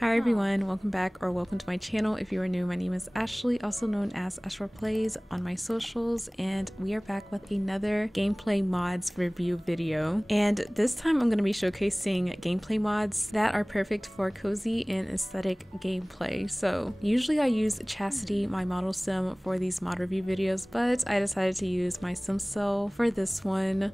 Hi everyone, welcome back or welcome to my channel. If you are new, my name is Ashley, also known as Aashwarr Plays on my socials, and we are back with another gameplay mods review video. And this time I'm going to be showcasing gameplay mods that are perfect for cozy and aesthetic gameplay. So usually I use Chastity, my model sim, for these mod review videos, but I decided to use my sim self for this one.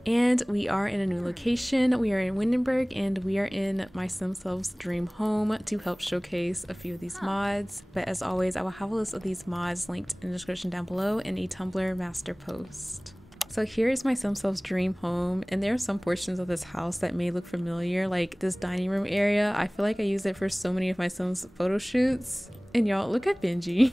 And we are in a new location. We are in Windenburg and we are in my sim self's dream home to help help showcase a few of these mods. But as always, I will have a list of these mods linked in the description down below in a Tumblr master post. So here is my SimSelf's dream home, and there are some portions of this house that may look familiar, like this dining room area. I feel like I use it for so many of my Sims photo shoots. And y'all, look at Benji.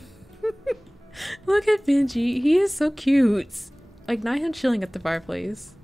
look at Benji. He is so cute. Like, not him chilling at the fireplace.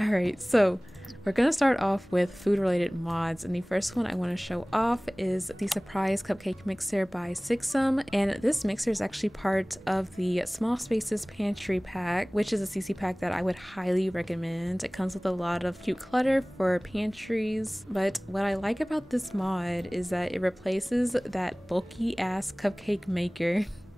Alright, so we're going to start off with food related mods and the first one I want to show off is the Surprise Cupcake Mixer by Sixam and this mixer is actually part of the Small Spaces Pantry pack which is a CC pack that I would highly recommend. It comes with a lot of cute clutter for pantries but what I like about this mod is that it replaces that bulky ass cupcake maker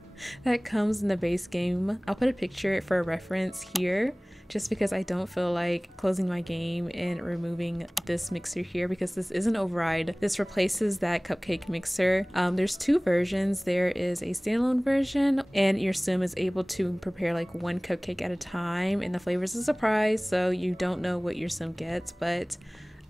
that comes in the base game. I'll put a picture for a reference here just because I don't feel like closing my game and removing this mixer here because this is an override. This replaces that cupcake mixer. Um, there's two versions. There is a standalone version and your sim is able to prepare like one cupcake at a time and the flavor is a surprise so you don't know what your sim gets but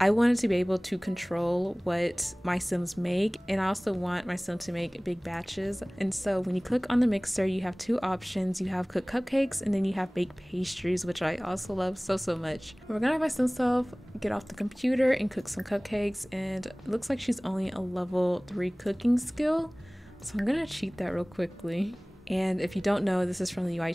I wanted to be able to control what my sims make and I also want my sim to make big batches and so when you click on the mixer you have two options you have cook cupcakes and then you have baked pastries which I also love so so much. We're gonna have my sim self get off the computer and cook some cupcakes and looks like she's only a level 3 cooking skill so I'm gonna cheat that real quickly. And if you don't know, this is from the UI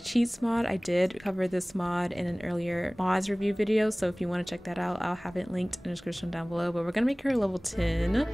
Cheats mod. I did cover this mod in an earlier mods review video, so if you want to check that out, I'll have it linked in the description down below. But we're going to make her level 10.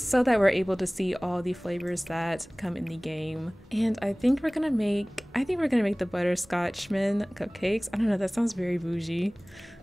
So that we're able to see all the flavors that come in the game. And I think we're gonna make, I think we're gonna make the butterscotchman cupcakes. I don't know, that sounds very bougie.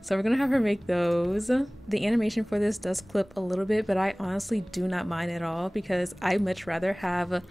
So we're gonna have her make those. The animation for this does clip a little bit, but I honestly do not mind at all because I much rather have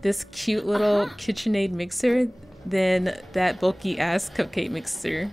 this cute little uh-huh. KitchenAid mixer than that bulky ass cupcake mixer.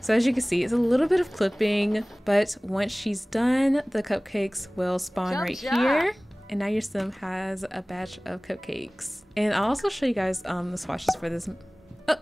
So as you can see, it's a little bit of clipping, but once she's done, the cupcakes will spawn Jump right here. And now your sim has a batch of cupcakes. And I'll also show you guys um, the swatches for this. Oh.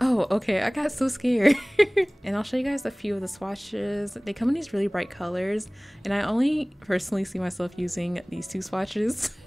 oh, okay, I got so scared. and I'll show you guys a few of the swatches. They come in these really bright colors, and I only personally see myself using these two swatches.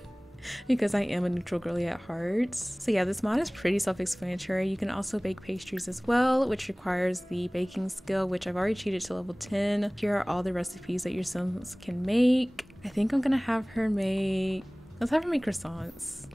because I am a neutral girly at heart. So yeah, this mod is pretty self-explanatory. You can also bake pastries as well, which requires the baking skill, which I've already cheated to level 10. Here are all the recipes that your sims can make. I think I'm gonna have her make, let's have her make croissants.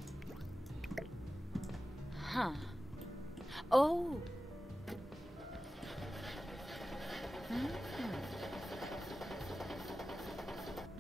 Huh. Oh.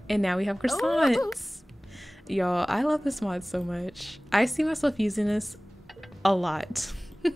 And now we have oh. croissants. Oh. Y'all, I love this mod so much. I see myself using this a lot.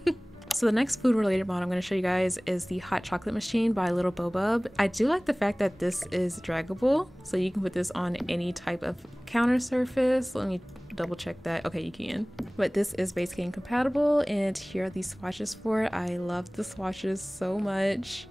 So the next food related mod I'm going to show you guys is the hot chocolate machine by Littlbowbub. I do like the fact that this is draggable, so you can put this on any type of counter surface. Let me double check that. Okay, you can. But this is base game compatible and here are the swatches for it. I love the swatches so much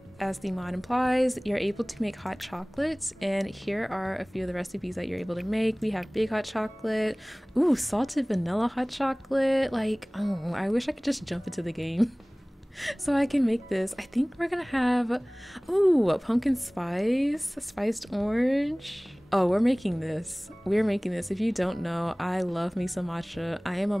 as the mod implies, you're able to make hot chocolates and here are a few of the recipes that you're able to make. We have big hot chocolate, ooh, salted vanilla hot chocolate. Like, oh, I wish I could just jump into the game so I can make this. I think we're gonna have, ooh, pumpkin spice, spiced orange. Oh, we're making this. We're making this. If you don't know, I love me some matcha. I am a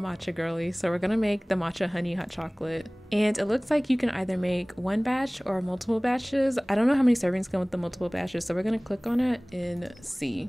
matcha girly, so we're gonna make the matcha honey hot chocolate. And it looks like you can either make one batch or multiple batches. I don't know how many servings come with the multiple batches, so we're gonna click on it and see.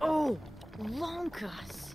Oh, Lonkas.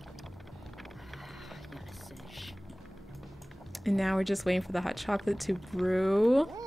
And now we're just waiting for the hot chocolate to brew. Oh.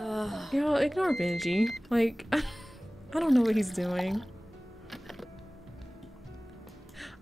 Yo, ignore Benji. Like, I don't know what he's doing.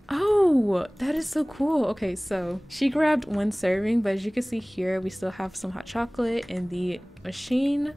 Oh, Oh, that is so cool. Okay, so she grabbed one serving, but as you can see here, we still have some hot chocolate in the machine.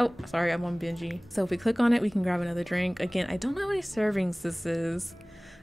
Oh, sorry, I'm on Benji. So if we click on it, we can grab another drink. Again, I don't know how many servings this is,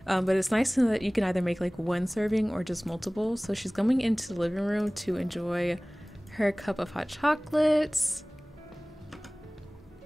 um, but it's nice to know that you can either make like one serving or just multiple. So she's going into the living room to enjoy her cup of hot chocolates.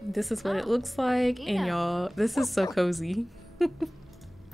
This is what it oh, looks like, and y'all, this is so cozy.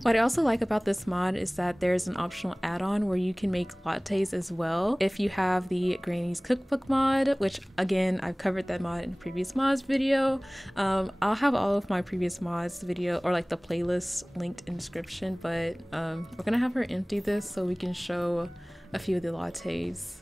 What I also like about this mod is that there's an optional add-on where you can make lattes as well if you have the Granny's Cookbook mod, which again, I've covered that mod in a previous mods video. Um, I'll have all of my previous mods video or like the playlist linked in description, but um, we're gonna have her empty this so we can show a few of the lattes.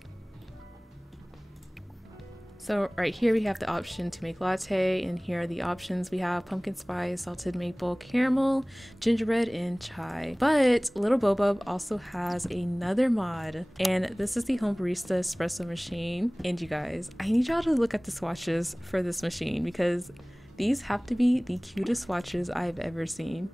So right here we have the option to make latte and here are the options. We have pumpkin spice, salted maple, caramel, gingerbread, and chai. But Littlbowbub also has another mod and this is the Home Barista Espresso machine. And you guys, I need y'all to look at the swatches for this machine because these have to be the cutest swatches I've ever seen.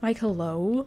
Like hello?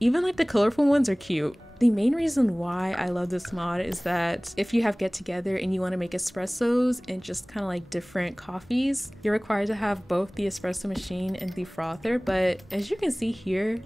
Even like the colorful ones are cute. The main reason why I love this mod is that if you have get together and you want to make espressos and just kind of like different coffees, you're required to have both the espresso machine and the frother. But as you can see here,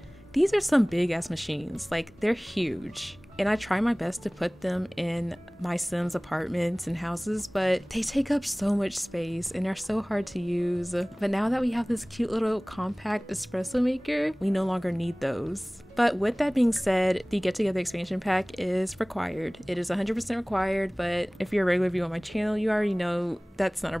these are some big ass machines. Like they're huge and I try my best to put them in my Sims apartments and houses, but they take up so much space and are so hard to use. But now that we have this cute little compact espresso maker, we no longer need those. But with that being said, the Get Together expansion pack is required. It is 100% required, but if you're a regular viewer on my channel, you already know that's not a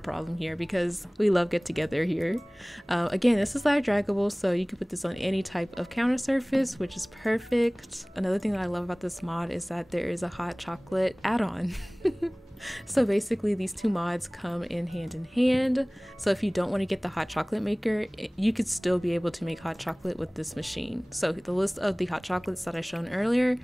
problem here because we love Get Together here. Uh, again, this is live draggable, so you can put this on any type of counter surface, which is perfect. Another thing that I love about this mod is that there is a hot chocolate add-on. so basically these two mods come in hand in hand. So if you don't want to get the hot chocolate maker, you could still be able to make hot chocolate with this machine. So the list of the hot chocolates that I shown earlier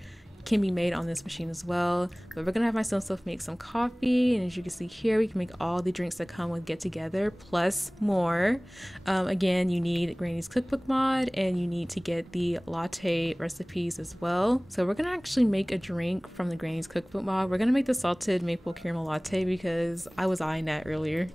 can be made on this machine as well. But we're gonna have myself make some coffee, and as you can see here, we can make all the drinks that come with Get Together plus more. Um, again, you need Granny's Cookbook mod, and you need to get the latte recipes as well. So we're gonna actually make a drink from the Granny's Cookbook mod. We're gonna make the salted maple caramel latte because I was eyeing that earlier.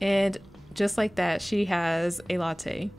And just like that, she has a latte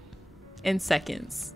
in seconds.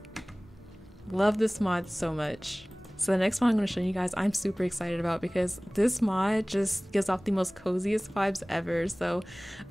Love this mod so much. So the next one I'm going to show you guys I'm super excited about because this mod just gives off the most coziest vibes ever. So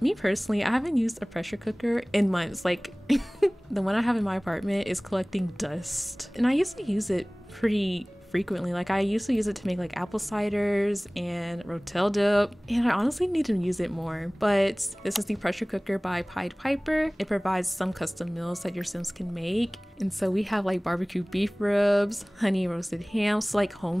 me personally, I haven't used a pressure cooker in months. Like the one I have in my apartment is collecting dust and I used to use it pretty frequently. Like I used to use it to make like apple ciders and rotel dip, and I honestly need to use it more. But this is the pressure cooker by Pied Piper. It provides some custom meals that your Sims can make. And so we have like barbecue beef ribs, honey roasted hams, like home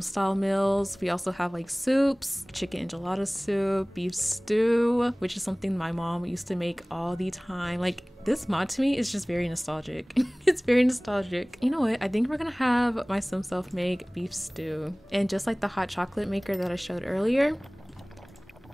style meals. We also have like soups, chicken enchilada soup, beef stew, which is something my mom used to make all the time. Like this mod to me is just very nostalgic. it's very nostalgic. You know what? I think we're gonna have my sim self make beef stew. And just like the hot chocolate maker that I showed earlier,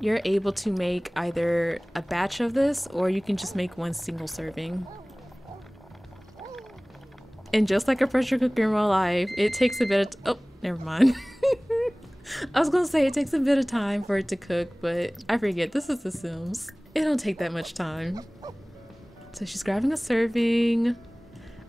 you're able to make either a batch of this or you can just make one single serving. And just like a pressure cooker in real life, it takes a bit of- oh, never mind. I was gonna say it takes a bit of time for it to cook, but I forget, this is The Sims. It don't take that much time. So she's grabbing a serving.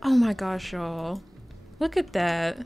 Oh my gosh, y'all. Look at that.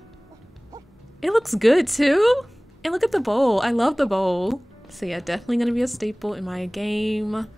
It looks good too. And look at the bowl. I love the bowl. So yeah, definitely gonna be a staple in my game.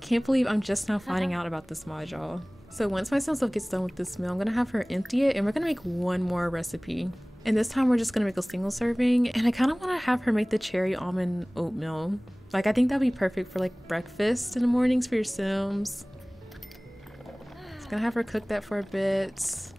Can't believe I'm just now finding uh-huh. out about this mod, y'all. So once my self gets done with this meal, I'm gonna have her empty it and we're gonna make one more recipe. And this time we're just gonna make a single serving. And I kind of want to have her make the cherry almond oatmeal. Like I think that'd be perfect for like breakfast in the mornings for your Sims. Gonna have her cook that for a bit.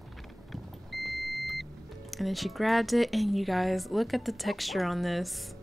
And then she grabbed it and you guys, look at the texture on this.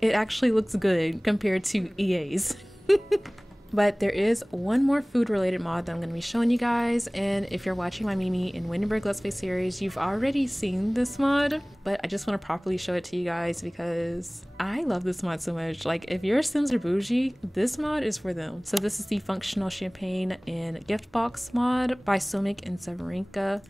It actually looks good compared to EA's. but there is one more food related mod that I'm going to be showing you guys and if you're watching my Mimi and Windenburg Let's Play series you've already seen this mod but I just want to properly show it to you guys because I love this mod so much. Like if your Sims are bougie, this mod is for them. So this is the functional champagne and gift box mod by Somik and Severinka.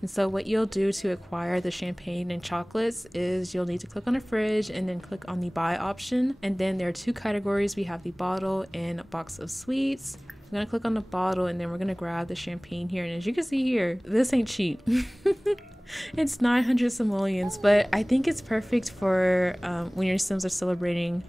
And so what you'll do to acquire the champagne and chocolates is you'll need to click on the fridge and then click on the buy option. And then there are two categories. We have the bottle and box of sweets. I'm gonna click on the bottle and then we're gonna grab the champagne here. And as you can see here, this ain't cheap. it's 900 simoleons, but I think it's perfect for um, when your Sims are celebrating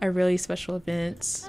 a really special event.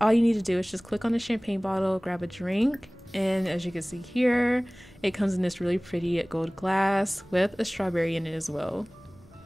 All you need to do is just click on the champagne bottle, grab a drink, and as you can see here, it comes in this really pretty gold glass with a strawberry in it as well.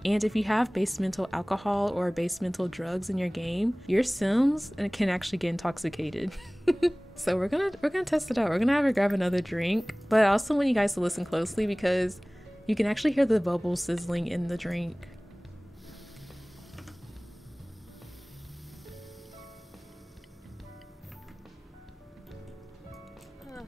And if you have Basemental alcohol or Basemental drugs in your game, your Sims can actually get intoxicated. so we're gonna we're gonna test it out. We're gonna have her grab another drink, but I also want you guys to listen closely because you can actually hear the bubbles sizzling in the drink.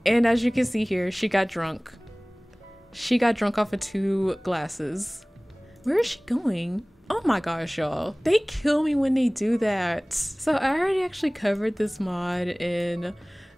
And as you can see here, she got drunk. She got drunk off of two glasses. Where is she going? Oh my gosh, y'all. They kill me when they do that. So I already actually covered this mod in,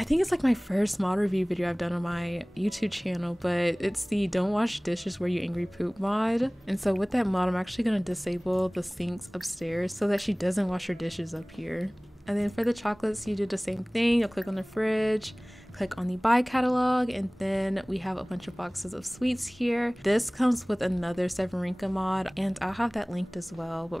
I think it's like my first mod review video I've done on my YouTube channel, but it's the don't wash dishes where you angry poop mod. And so with that mod, I'm actually gonna disable the sinks upstairs so that she doesn't wash her dishes up here. And then for the chocolates, you do the same thing. You'll click on the fridge, click on the buy catalog, and then we have a bunch of boxes of sweets here. This comes with another Severinka mod, and I'll have that linked as well. But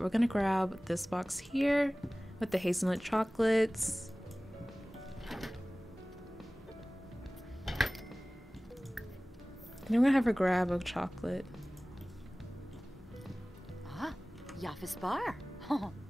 we're gonna grab this box here with the hazelnut chocolates. And I'm gonna have her grab a chocolate. Ah, Yafis Bar.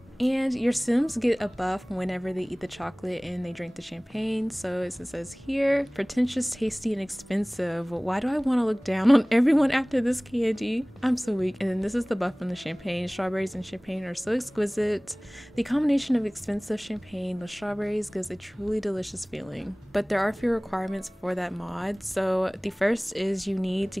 And your Sims get a buff whenever they eat the chocolate and they drink the champagne. So as it says here, pretentious, tasty, and expensive. Why do I want to look down on everyone after this candy? I'm so weak. And then this is the buff from the champagne. Strawberries and champagne are so exquisite. The combination of expensive champagne with strawberries gives a truly delicious feeling. But there are a few requirements for that mod. So the first is you need to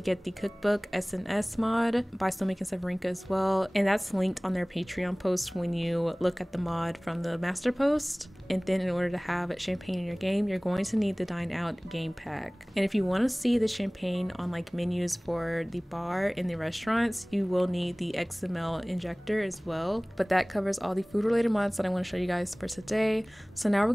get the cookbook SNS mod by and Severinka as well. And that's linked on their Patreon post when you look at the mod from the master post. And then in order to have champagne in your game, you're going to need the Dine Out game pack. And if you want to see the champagne on like menus for the bar in the restaurants, you will need the XML injector as well. But that covers all the food related mods that I want to show you guys for today. So now we're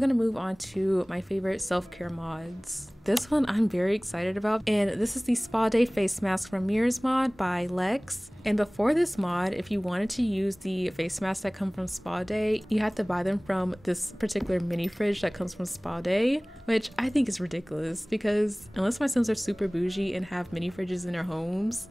going to move on to my favorite self-care mods. This one I'm very excited about and this is the Spa Day face mask from Mirrors mod by Lex. And before this mod, if you wanted to use the face masks that come from Spa Day, you have to buy them from this particular mini fridge that comes from Spa Day, which I think is ridiculous because unless my Sims are super bougie and have mini fridges in their homes,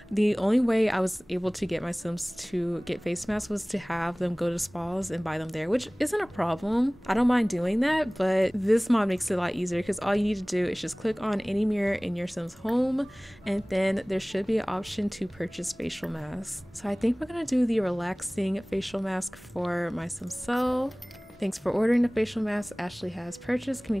the only way I was able to get my Sims to get face masks was to have them go to spas and buy them there, which isn't a problem. I don't mind doing that, but this mod makes it a lot easier because all you need to do is just click on any mirror in your Sims home and then there should be an option to purchase facial masks. So I think we're gonna do the relaxing facial mask for my Sim self. Thanks for ordering the facial mask Ashley has purchased can be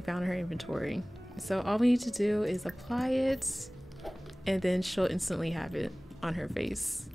found in her inventory. So all we need to do is apply it and then she'll instantly have it on her face.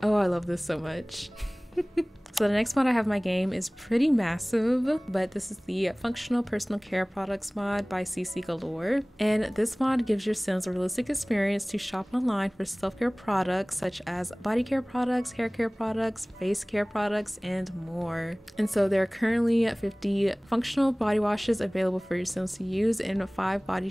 Oh, I love this so much. So the next mod I have my game is pretty massive, but this is the Functional Personal Care Products mod by CC Galore. And this mod gives your Sims a realistic experience to shop online for self-care products such as body care products, hair care products, face care products, and more. And so there are currently 50 functional body washes available for your Sims to use in five body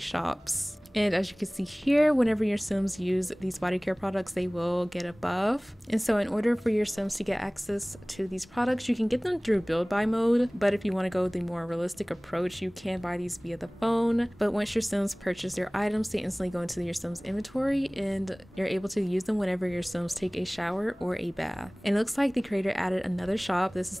shops. And as you can see here, whenever your Sims use these body care products, they will get a buff. And so in order for your Sims to get access to these products, you can get them through build buy mode. But if you want to go the more realistic approach, you can buy these via the phone. But once your Sims purchase their items, they instantly go into your Sims inventory and you're able to use them whenever your Sims take a shower or a bath. And it looks like the creator added another shop. This is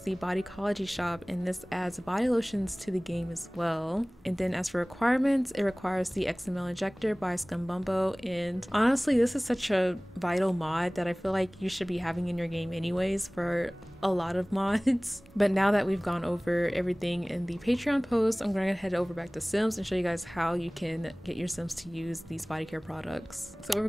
the Bodycology shop and this adds body lotions to the game as well. And then as for requirements, it requires the XML Injector by Scumbumbo. And honestly, this is such a vital mod that I feel like you should be having in your game anyways for a lot of mods. But now that we've gone over everything in the Patreon post, I'm going to head over back to Sims and show you guys how you can get your Sims to use these body care products. So what we're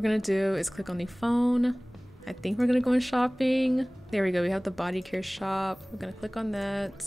going to do is click on the phone. I think we're going to go in shopping. There we go. We have the body care shop. We're going to click on that.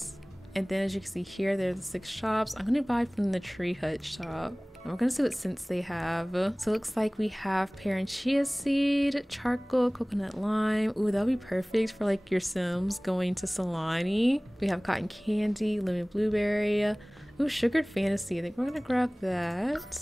And then as you can see here, there's the six shops. I'm going to buy from the Tree Hut shop. We're gonna see what scents they have. So it looks like we have pear and chia seed, charcoal, coconut lime. Ooh, that'll be perfect for like your Sims going to Sulani. We have cotton candy, lemon blueberry. Ooh, sugared fantasy. I think we're gonna grab that.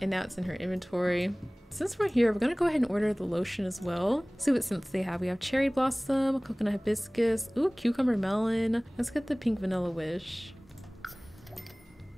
And now it's in her inventory. Since we're here, we're gonna go ahead and order the lotion as well. See what scents they have. We have cherry blossom, coconut hibiscus, ooh, cucumber melon. Let's get the pink vanilla wish.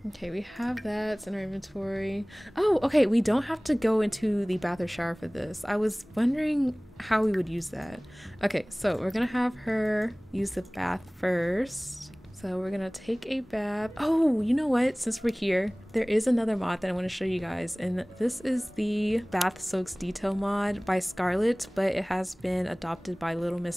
Okay, we have that in our inventory. Oh, okay, we don't have to go into the bath or shower for this. I was wondering how we would use that. Okay, so we're gonna have her use the bath first. So we're gonna take a bath. Oh, you know what? Since we're here, there is another mod that I want to show you guys, and this is the Bath Soaks Detail mod by Scarlett, but it has been adopted by Little Miss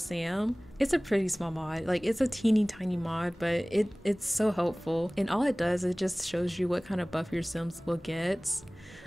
Sam. It's a pretty small mod, like it's a teeny tiny mod, but it it's so helpful. And all it does, it just shows you what kind of buff your Sims will get.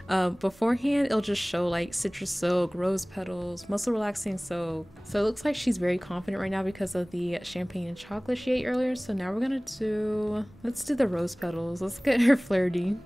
Um, beforehand, it'll just show like citrus soak, rose petals, muscle relaxing soak. So it looks like she's very confident right now because of the champagne and chocolate she ate earlier. So now we're gonna do, let's do the rose petals. Let's get her flirty.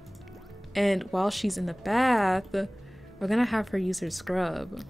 And while she's in the bath, we're gonna have her use her scrub.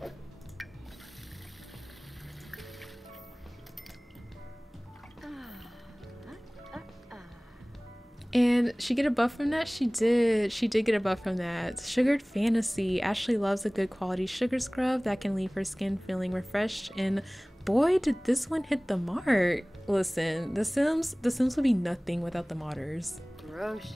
And she get a buff from that? She did. She did get a buff from that. Sugared Fantasy. Ashley loves a good quality sugar scrub that can leave her skin feeling refreshed. And boy, did this one hit the mark. Listen, The Sims, The Sims would be nothing without the modders.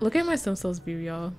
Look at my Sim Self's view, y'all.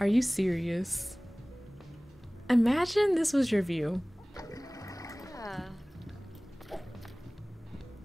Are you serious? Imagine this was your view.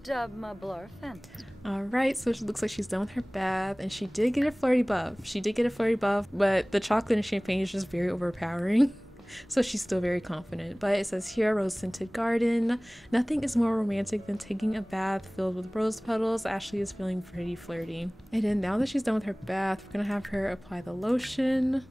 Blurfant. Alright, so it looks like she's done with her bath and she did get a flirty buff. She did get a flirty buff, but the chocolate and champagne is just very overpowering. so she's still very confident. But it says here, rose scented garden. Nothing is more romantic than taking a bath filled with rose petals. Ashley is feeling pretty flirty. And then now that she's done with her bath, we're gonna have her apply the lotion.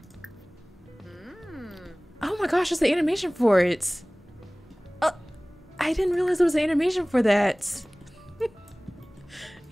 Mm. Oh my gosh, there's the animation for it. Uh, I didn't realize there was an animation for that.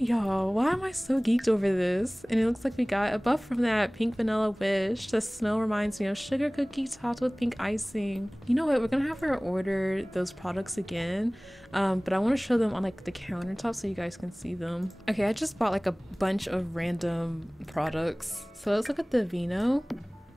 Y'all, why am I so geeked over this? And it looks like we got a buff from that pink vanilla wish. The smell reminds me of sugar cookie topped with pink icing. You know what? We're gonna have her order those products again. Um, but I want to show them on like the countertop so you guys can see them. Okay, I just bought like a bunch of random products. So let's look at the Vino.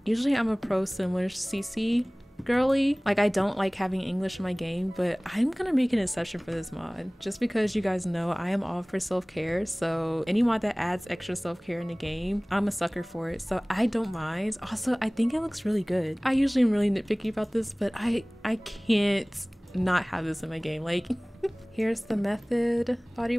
Usually I'm a pro Simlish CC girly. Like I don't like having English in my game, but I'm gonna make an exception for this mod. Just because you guys know I am all for self-care. So any mod that adds extra self-care in the game, I'm a sucker for it. So I don't mind. Also, I think it looks really good. I usually am really nitpicky about this, but I I can't not have this in my game. Like here's the method body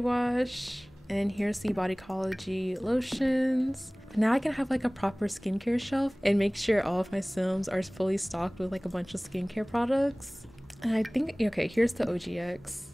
wash. And here's the Body Bodycology lotions. Now I can have like a proper skincare shelf and make sure all of my Sims are fully stocked with like a bunch of skincare products. And I think, okay, here's the OGX.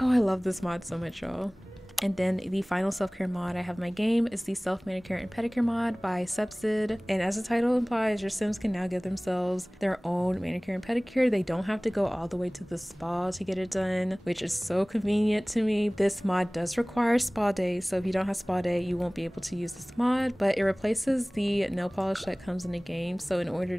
Oh, I love this mod so much, y'all. And then the final self-care mod I have my game is the self manicure and pedicure mod by Sepsid. And as the title implies, your Sims can now give themselves their own manicure and pedicure. They don't have to go all the way to the spa to get it done, which is so convenient to me. This mod does require spa day, so if you don't have spa day, you won't be able to use this mod, but it replaces the nail polish that comes in the game. So in order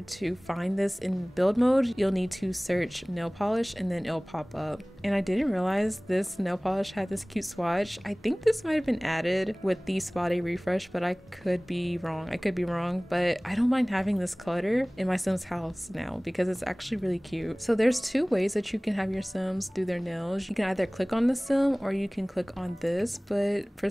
to find this in build mode, you'll need to search nail polish and then it'll pop up. And I didn't realize this nail polish had this cute swatch. Think this might have been added with the Spa Day refresh, but I could be wrong. I could be wrong, but I don't mind having this clutter in my Sims house now because it's actually really cute. So there's two ways that you can have your Sims do their nails. You can either click on the Sim or you can click on this, but for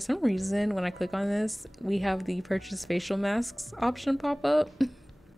some reason when I click on this, we have the purchase facial masks option pop up.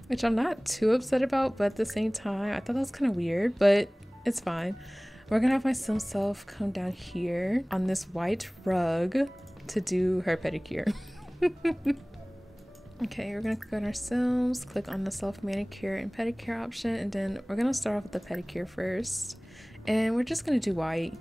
which I'm not too upset about, but at the same time, I thought that was kind of weird, but it's fine. We're gonna have my sim self come down here on this white rug to do her pedicure. Okay, we're gonna click on our Sims, click on the self manicure and pedicure option, and then we're gonna start off with the pedicure first. And we're just gonna do white.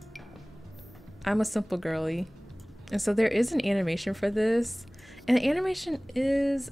I'm a simple girly. And so there is an animation for this. And the animation is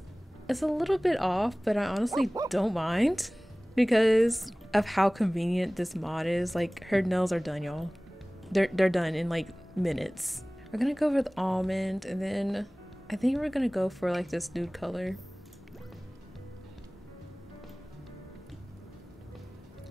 it's a little bit off, but I honestly don't mind because of how convenient this mod is. Like her nails are done, y'all. They're they're done in like minutes. We're gonna go with almond and then I think we're gonna go for like this nude color.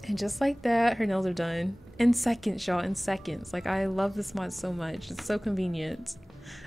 And just like that, her nails are done. In seconds, y'all, in seconds. Like, I love this mod so much. It's so convenient.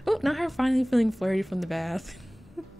Oh, now her finally feeling flirty from the bath.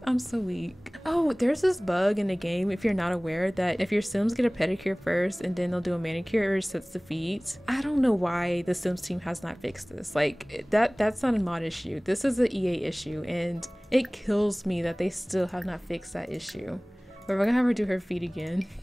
I'm so weak. Oh, there's this bug in the game, if you're not aware, that if your Sims get a pedicure first and then they'll do a manicure, it resets the feet. I don't know why the Sims team has not fixed this. Like, that that's not a mod issue. This is an EA issue, and it kills me that they still have not fixed that issue. But we're gonna have her do her feet again.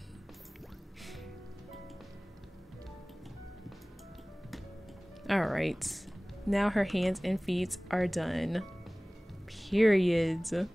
Alright. Now her hands and feet are done. Period.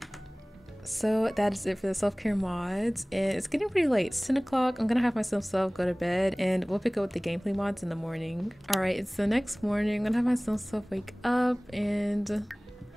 So that is it for the self-care mods and it's getting pretty late. It's 10 o'clock. I'm gonna have myself self go to bed and we'll pick up with the gameplay mods in the morning. Alright, it's the next morning. I'm gonna have myself self wake up and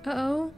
uh-oh.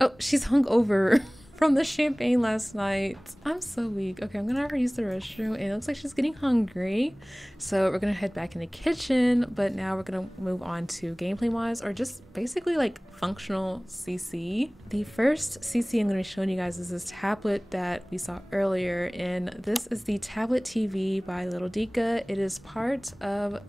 Oh, she's hung over. from the champagne last night. I'm so weak. Okay, I'm gonna have her use the restroom it looks like she's getting hungry. So we're gonna head back in the kitchen, but now we're gonna move on to gameplay wise or just basically like functional CC. The first CC I'm gonna be showing you guys is this tablet that we saw earlier and this is the Tablet TV by Little Dika. It is part of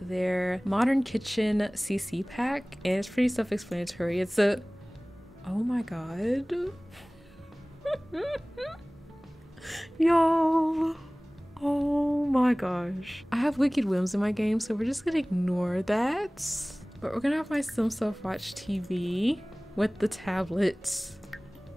their Modern Kitchen CC pack and it's pretty self-explanatory. It's a Oh my god. Y'all. Oh my gosh. I have Wicked Whims in my game, so we're just gonna ignore that. But we're gonna have my sim self watch TV with the tablets.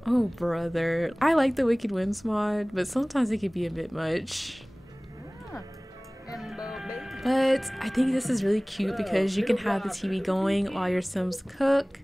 Oh brother. I like the Wicked Whims mod, but sometimes it can be a bit much. But I think this is really cute because you can have the TV going while your Sims cook.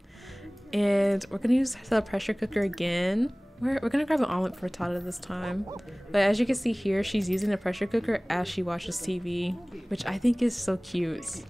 And we're gonna use the pressure cooker again we're, we're gonna grab an omelet frittata this time. But as you can see here, she's using the pressure cooker as she watches TV, which I think is so cute.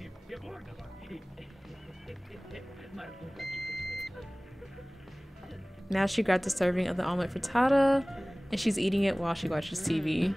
Now she grabbed a serving of the omelet frittata, and she's eating it while she watches TV.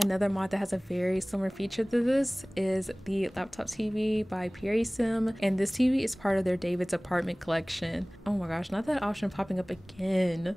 Another mod that has a very similar feature to this is the laptop TV by Pierisim, and this TV is part of their David's apartment collection. Oh my gosh, not that option popping up again.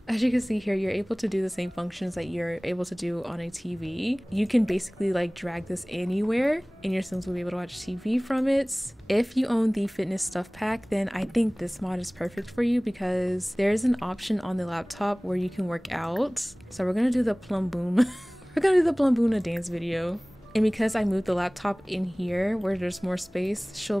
As you can see here, you're able to do the same functions that you're able to do on a TV. You can basically like drag this anywhere and your Sims will be able to watch TV from it. If you own the fitness stuff pack, then I think this mod is perfect for you because there's an option on the laptop where you can work out. So we're gonna do the plum boom. We're gonna do the Blambuna dance video. And because I moved the laptop in here where there's more space, she'll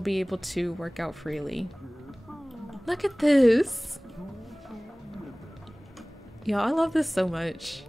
be able to work out freely. Look at this. Y'all, I love this so much.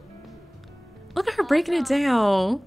Look at her breaking it down.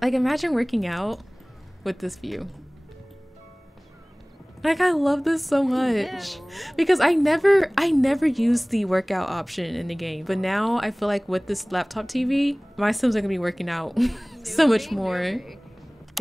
Like imagine working out with this view. Like I love this so much. Because I never I never used the workout option in the game, but now I feel like with this laptop TV, my Sims are gonna be working out so much more.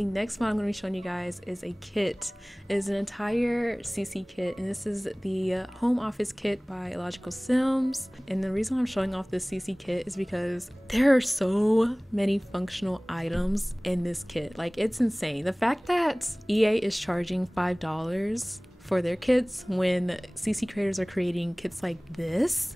The next one I'm going to be showing you guys is a kit. It is an entire CC kit and this is the uh, home office kit by Illogical Sims. And the reason I'm showing off this CC kit is because there are so many functional items in this kit. Like it's insane. The fact that EA is charging $5 for their kits when CC creators are creating kits like this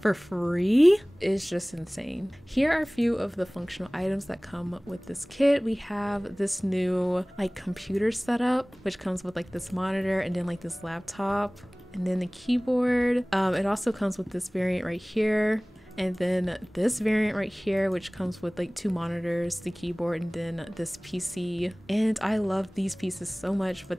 for free is just insane. Here are a few of the functional items that come with this kit. We have this new like computer setup, which comes with like this monitor and then like this laptop and then the keyboard. Um, it also comes with this variant right here and then this variant right here which comes with like two monitors the keyboard and then this pc and i love these pieces so much but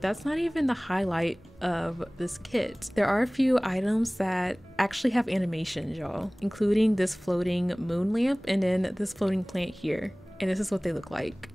that's not even the highlight of this kit. There are a few items that actually have animations y'all including this floating moon lamp and then this floating plant here. And this is what they look like.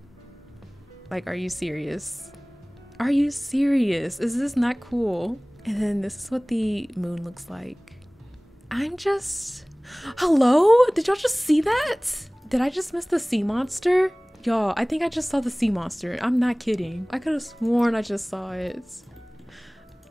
Like are you serious? Are you serious? Is this not cool? And then this is what the moon looks like. I'm just... Hello? Did y'all just see that? Did I just miss the sea monster? Y'all, I think I just saw the sea monster. I'm not kidding. I could have sworn I just saw it.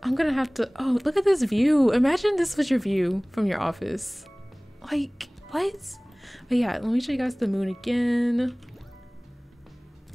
I'm gonna have to... Oh, look at this view. Imagine this was your view from your office. Like, what? But yeah, let me show you guys the moon again.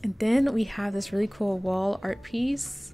And then we have this really cool wall art piece.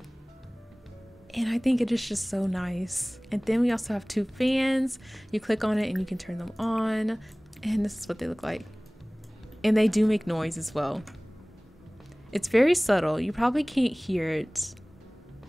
And I think it is just so nice. And then we also have two fans. You click on it and you can turn them on. And this is what they look like. And they do make noise as well. It's very subtle. You probably can't hear it,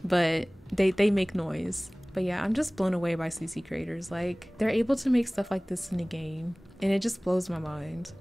but they, they make noise. But yeah, I'm just blown away by CC creators. Like, they're able to make stuff like this in a game, and it just blows my mind.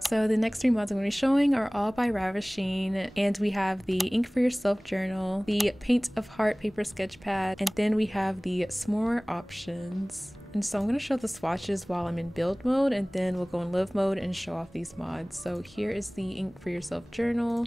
So the next three mods I'm going to be showing are all by Ravasheen and we have the Ink for Yourself journal, the Paint of Heart paper sketch pad, and then we have the S'more options. And so I'm going to show the swatches while I'm in build mode and then we'll go in live mode and show off these mods. So here is the Ink for Yourself journal.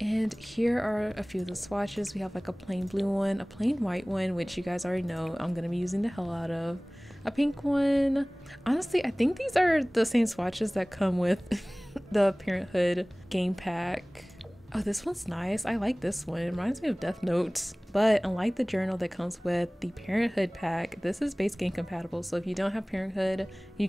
And here are a few of the swatches. We have like a plain blue one, a plain white one, which you guys already know I'm going to be using the hell out of a pink one. Honestly, I think these are the same swatches that come with the Parenthood game pack. Oh, this one's nice. I like this one. It reminds me of Death Note. But unlike the journal that comes with the Parenthood pack, this is base game compatible. So if you don't have Parenthood, you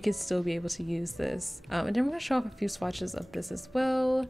could still be able to use this. Um, and then we're going to show off a few swatches of this as well.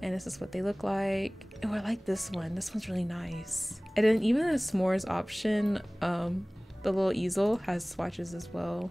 And this is what they look like. Oh, I like this one. This one's really nice. And then even the s'mores option, um, the little easel has swatches as well.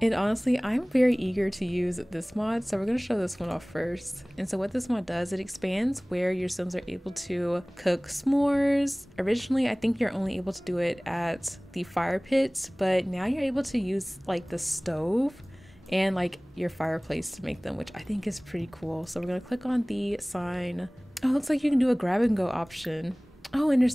And honestly, I'm very eager to use this mod, so we're going to show this one off first. And so what this mod does, it expands where your sims are able to cook s'mores. Originally, I think you're only able to do it at the fire pit, but now you're able to use like the stove and like your fireplace to make them, which I think is pretty cool. So we're going to click on the sign. Oh, it looks like you can do a grab and go option. Oh, and there's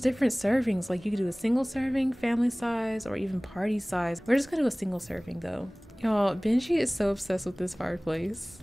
different servings. Like you could do a single serving, family size, or even party size. We're just gonna do a single serving though. Y'all, Benji is so obsessed with this fireplace.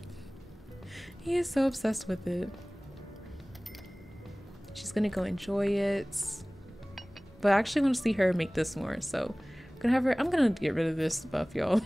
He is so obsessed with it. She's gonna go enjoy it. But I actually want to see her make this more, so I'm gonna have her. I'm gonna get rid of this buff, y'all.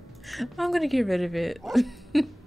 I'm gonna get rid of it.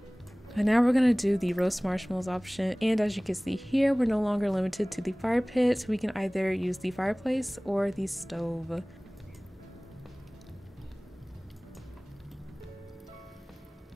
But now we're gonna do the roast marshmallows option. And as you can see here, we're no longer limited to the fire pit. we can either use the fireplace or the stove.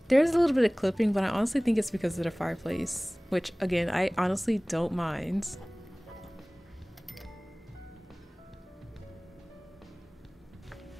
There's a little bit of clipping, but I honestly think it's because of the fireplace, which again, I honestly don't mind.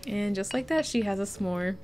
And just like that, she has a s'more.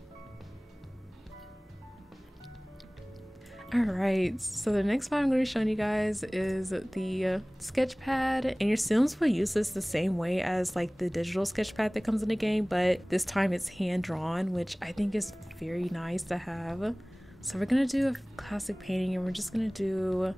Alright, so the next one I'm going to be showing you guys is the uh, sketch pad and your sims will use this the same way as like the digital sketch pad that comes in the game but this time it's hand drawn which I think is very nice to have. So we're going to do a classic painting and we're just going to do,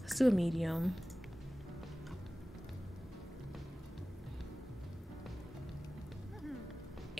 let's do a medium.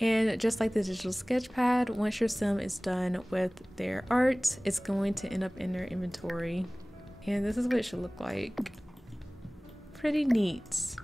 And just like the digital sketch pad, once your sim is done with their art, it's going to end up in their inventory. And this is what it should look like. Pretty neat.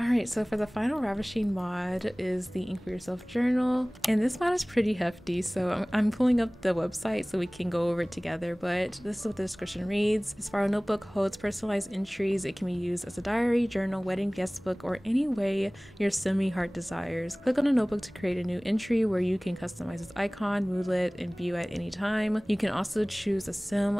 Alright, so for the final Ravasheen mod is the Ink for Yourself journal. And this mod is pretty hefty, so I'm, I'm, pulling up the website so we can go over it together. But this is what the description reads. This spiral notebook holds personalized entries. It can be used as a diary, journal, wedding guest book, or any way your semi heart desires. Click on a notebook to create a new entry where you can customize its icon, moodlet, and view at any time. You can also choose a sim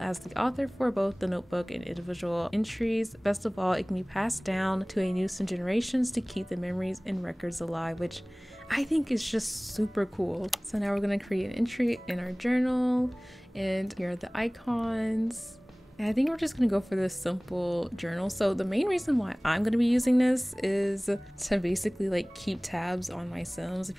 as the author for both the notebook and individual entries. Best of all, it can be passed down to a new sim generation to keep the memories and records alive, which I think is just super cool. So now we're gonna create an entry in our journal and here are the icons. And I think we're just gonna go for this simple journal. So the main reason why I'm gonna be using this is to basically like keep tabs on my Sims. If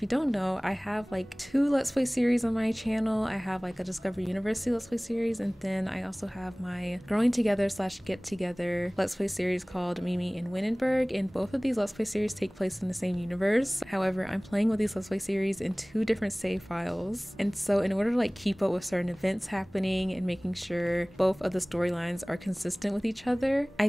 you don't know, I have like two Let's Play series on my channel. I have like a Discover University Let's Play series, and then I also have my Growing Together slash Get Together Let's Play series called Mimi in Windenburg. And both of these Let's Play series take place in the same universe. However, I'm playing with these Let's Play series in two different save files. And so in order to like keep up with certain events happening and making sure both of the story storylines are consistent with each other. I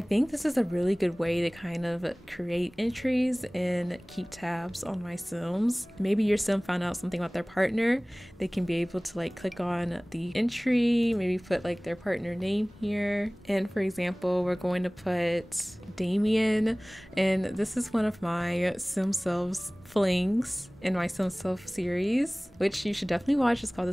think this is a really good way to kind of create entries and keep tabs on my Sims. Maybe your Sim found out something about their partner. They can be able to like click on the entry, maybe put like their partner name here. And for example, we're going to put Damien, and this is one of my Sim Selves flings in my Sim Self series, which you should definitely watch. It's called the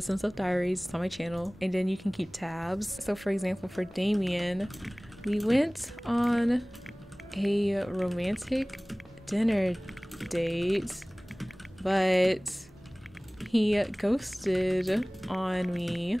Sim Self Diaries. It's on my channel. And then you can keep tabs. So for example, for Damien, we went on a romantic dinner date, but he ghosted on me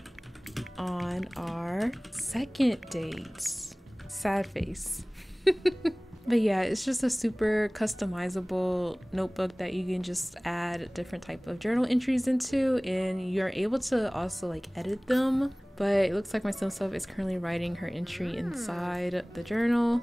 on our second date. Sad face. but yeah, it's just a super customizable notebook that you can just add different type of journal entries into and you're able to also like edit them. But it looks like my sim self is currently writing her entry Hmm. inside the journal.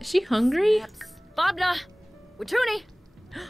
Is she hungry? Bobna. Watuni.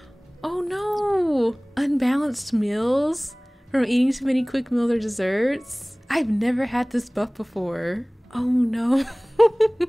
Oh no! Unbalanced meals from eating too many quick meals or desserts. I've never had this buff before. Oh no.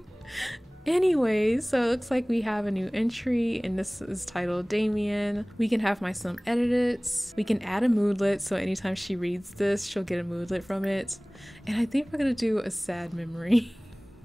anyway, so it looks like we have a new entry and this is titled Damien. We can have my sim edit it. We can add a moodlet so anytime she reads this, she'll get a moodlet from it. And I think we're gonna do a sad memory.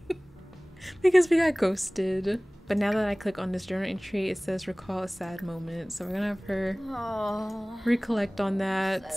because we got ghosted. But now that I click on this journal entry, it says recall a sad moment. So we're gonna have her Oh. recollect on that.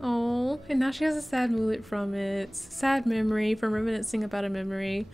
Oh, and now she has a sad moodlet from it. Sad memory from reminiscing about a memory.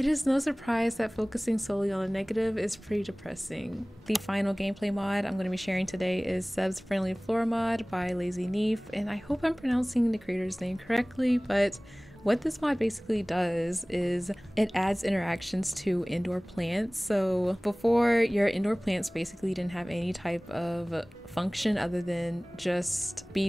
It is no surprise that focusing solely on the negative is pretty depressing. The final gameplay mod I'm going to be sharing today is Seb's Friendly Flora mod by Lazy Neef, and I hope I'm pronouncing the creator's name correctly, but what this mod basically does is it adds interactions to indoor plants. So before your indoor plants basically didn't have any type of function other than just be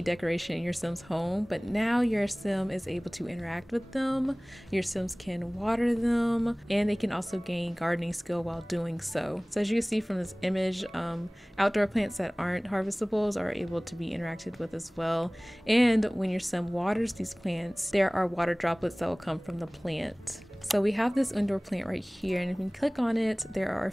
decoration in your Sim's home, but now your Sim is able to interact with them. Your Sims can water them, and they can also gain gardening skill while doing so. So as you see from this image, um, outdoor plants that aren't harvestables are able to be interacted with as well. And when your Sim waters these plants, there are water droplets that will come from the plant. So we have this indoor plant right here, and if you click on it, there are a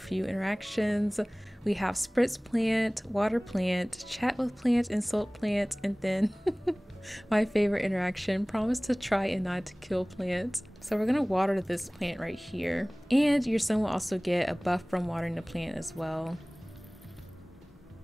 few interactions. We have spritz plant, water plant, chat with plant, insult plant, and then my favorite interaction, promise to try and not to kill plant. So we're gonna water this plant right here. And your son will also get a buff from watering the plant as well.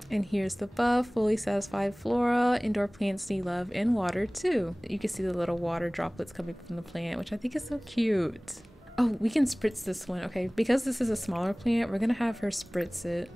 And here's the buff, fully satisfied flora. Indoor plants need love and water too. You can see the little water droplets coming from the plant, which I think is so cute. Oh, we can spritz this one. Okay, because this is a smaller plant, we're gonna have her spritz it.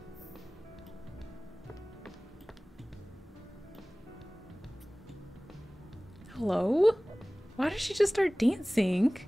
Hello? Why did she just start dancing?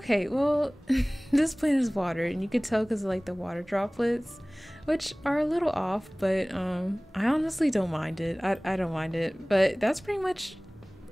Okay, well, this plant is watered, and you could tell because like the water droplets, which are a little off, but um, I honestly don't mind it. I, I don't mind it, but that's pretty much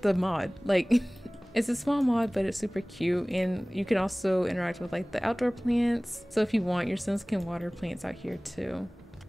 the mod. Like, it's a small mod, but it's super cute, and you can also interact with like the outdoor plants. So if you want, your Sims can water plants out here too.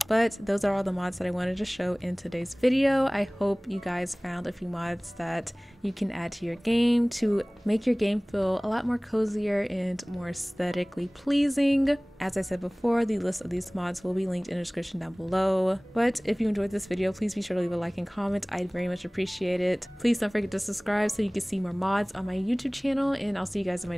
But those are all the mods that I wanted to show in today's video. I hope you guys found a few mods that you can add to your game to make your game feel a lot more cozier and more aesthetically pleasing. As I said before, the list of these mods will be linked in the description down below. But if you enjoyed this video, please be sure to leave a like and comment. I'd very much appreciate it. Please don't forget to subscribe so you can see more mods on my YouTube channel, and I'll see you guys in my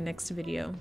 next video.